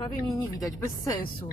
prawie mnie nie widać, bez sensu.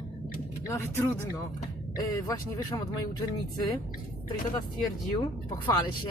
No ale trudno. E, Właśnie wyszłam od mojej uczennicy, której tata stwierdził, pochwalę się,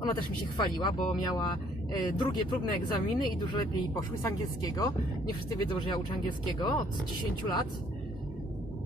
ona też mi się chwaliła, bo miała e, drugie próbne egzaminy i dużo lepiej poszły z angielskiego. Nie wszyscy wiedzą, że ja uczę angielskiego od 10 lat.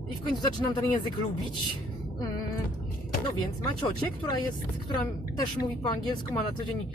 I w końcu zaczynam ten język lubić. Mm, No więc ma ciocię, która jest, która też mówi po angielsku, ma na co dzień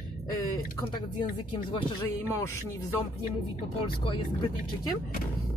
kontakt z językiem, zwłaszcza, że jej mąż ni w ząb nie mówi po polsku, a jest Brytyjczykiem.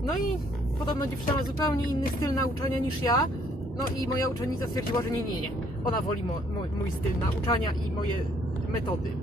No i podobno dziewczyna ma zupełnie inny styl nauczania niż ja. No i moja uczennica stwierdziła, że nie, nie, nie. Ona woli mo, mój, mój styl nauczania i moje metody.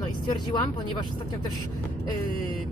No i stwierdziłam, ponieważ ostatnio też yy,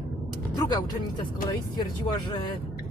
druga uczennica z kolei stwierdziła, że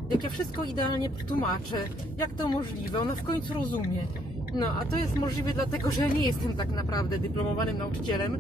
jak ja wszystko idealnie tłumaczę, jak to możliwe, ona w końcu rozumie. No, a to jest możliwe dlatego, że ja nie jestem tak naprawdę dyplomowanym nauczycielem.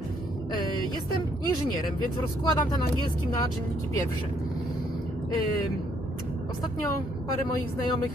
Yy, jestem inżynierem, więc rozkładam ten angielski na czynniki pierwsze. Yy, Ostatnio parę moich znajomych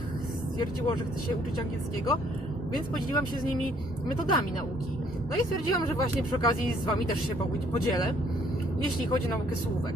stwierdziło, że chce się uczyć angielskiego, więc podzieliłam się z nimi metodami nauki. No i stwierdziłam, że właśnie przy okazji z Wami też się po- podzielę, jeśli chodzi o naukę słówek.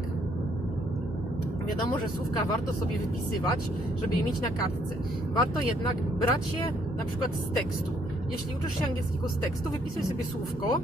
Wiadomo, że słówka warto sobie wypisywać, żeby je mieć na kartce. Warto jednak brać je na przykład z tekstu. Jeśli uczysz się angielskiego z tekstu, wypisuj sobie słówko.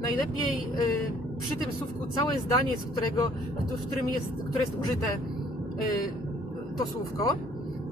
Najlepiej y, przy tym słówku całe zdanie, z którego, w którym jest, które jest użyte y, to słówko.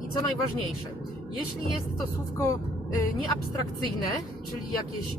I co najważniejsze, jeśli jest to słówko y, nieabstrakcyjne, czyli jakieś,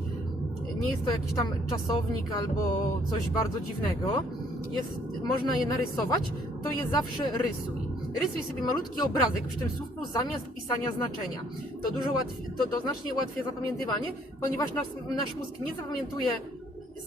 nie jest to jakiś tam czasownik albo coś bardzo dziwnego, jest, można je narysować, to je zawsze rysuj. Rysuj sobie malutki obrazek przy tym słówku zamiast pisania znaczenia. To dużo łatwiej, to, to znacznie ułatwia zapamiętywanie, ponieważ nasz, nasz mózg nie zapamiętuje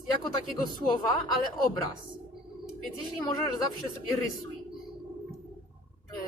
jako takiego słowa, ale obraz. Więc jeśli możesz, zawsze sobie rysuj.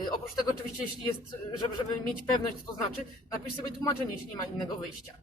Yy, oprócz tego oczywiście, jeśli jest, żeby, żeby mieć pewność, co to znaczy, napisz sobie tłumaczenie, jeśli nie ma innego wyjścia.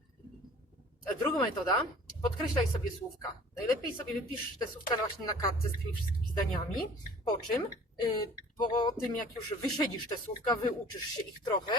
Druga metoda, podkreślaj sobie słówka. Najlepiej sobie wypisz te słówka właśnie na kartce z tymi wszystkimi zdaniami, po czym yy, po tym jak już wysiedzisz te słówka, wyuczysz się ich trochę,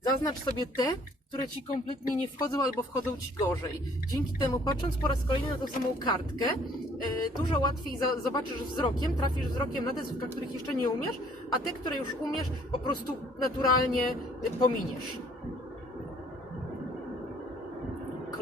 zaznacz sobie te, które ci kompletnie nie wchodzą albo wchodzą ci gorzej. Dzięki temu, patrząc po raz kolejny na tą samą kartkę, yy, dużo łatwiej zobaczysz wzrokiem, trafisz wzrokiem na te słówka, których jeszcze nie umiesz, a te, które już umiesz, po prostu naturalnie yy, pominiesz.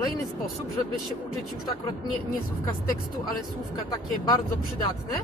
Kolejny sposób, żeby się uczyć już akurat nie, nie słówka z tekstu, ale słówka takie bardzo przydatne,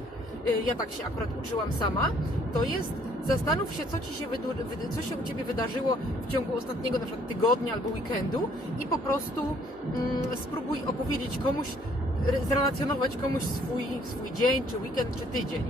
y, ja tak się akurat uczyłam sama, to jest zastanów się, co, ci się co się u Ciebie wydarzyło w ciągu ostatniego na przykład tygodnia albo weekendu i po prostu mm, spróbuj opowiedzieć komuś, re- zrelacjonować komuś swój, swój dzień, czy weekend, czy tydzień.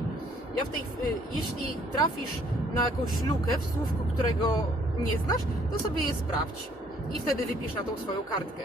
Ja w tej, y, jeśli trafisz na jakąś lukę w słówku, którego nie znasz, to sobie je sprawdź i wtedy wypisz na tą swoją kartkę.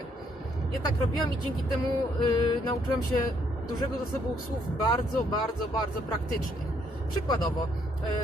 Ja tak robiłam i dzięki temu y, nauczyłam się dużego zasobu słów bardzo, bardzo, bardzo praktycznych. Przykładowo,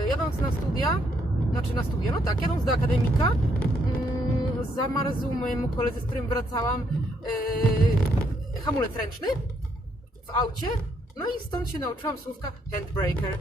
y, jadąc na studia, znaczy na studia, no tak, jadąc do akademika, y, zamarzł mojemu koledze, z którym wracałam, y, hamulec ręczny w aucie, no i stąd się nauczyłam słówka handbreaker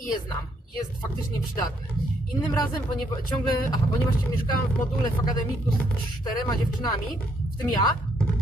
i je znam. Jest faktycznie przydatny. Innym razem, ponieważ ciągle, aha, ponieważ mieszkałam w module w akademiku z czterema dziewczynami, w tym ja,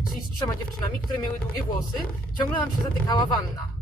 czyli z trzema dziewczynami, które miały długie włosy, ciągle nam się zatykała wanna.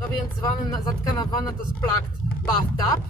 No więc wanna, zatkana wanna to jest plugged bathtub.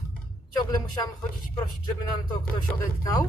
Ciągle musiałam chodzić i prosić, żeby nam to ktoś odetkał. Yy,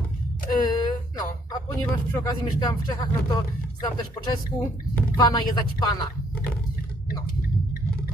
no, a ponieważ przy okazji mieszkałam w Czechach, no to znam też po czesku. Wana je zaćpana.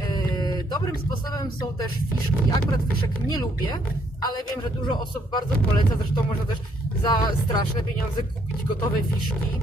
E, Dobrym sposobem są też fiszki. Akurat fiszek nie lubię, ale wiem, że dużo osób bardzo poleca. Zresztą można też za straszne pieniądze kupić gotowe fiszki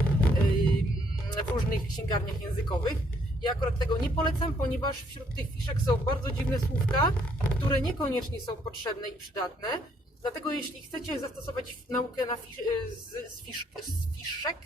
yy, w różnych księgarniach językowych. Ja akurat tego nie polecam, ponieważ wśród tych fiszek są bardzo dziwne słówka, które niekoniecznie są potrzebne i przydatne. Dlatego jeśli chcecie zastosować naukę na fisz, z, z, fisz, z fiszek,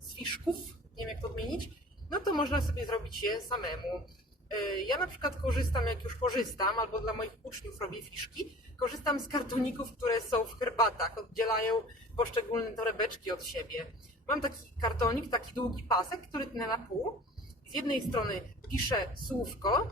z fiszków, nie wiem jak to odmienić, no to można sobie zrobić je samemu. Y, Ja na przykład korzystam, jak już korzystam, albo dla moich uczniów robię fiszki, korzystam z kartoników, które są w herbatach, oddzielają poszczególne torebeczki od siebie. Mam taki kartonik, taki długi pasek, który tnę na pół. Z jednej strony piszę słówko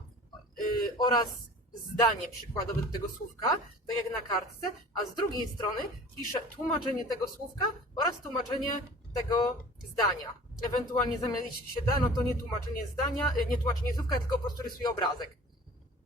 y, oraz zdanie przykładowe do tego słówka, tak jak na kartce, a z drugiej strony piszę tłumaczenie tego słówka oraz tłumaczenie tego zdania. Ewentualnie zamiast jeśli się da, no to nie tłumaczenie zdania, y, nie tłumaczenie słówka, tylko po prostu rysuję obrazek.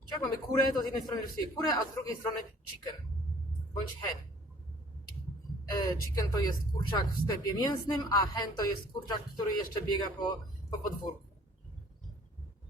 Czyli jak mamy kurę, to z jednej strony rysuję kurę, a z drugiej strony chicken bądź hen. E, Chicken to jest kurczak w sklepie mięsnym, a hen to jest kurczak, który jeszcze biega po, po podwórku.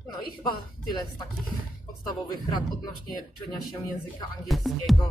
No i chyba tyle z takich podstawowych rad odnośnie uczenia się języka angielskiego.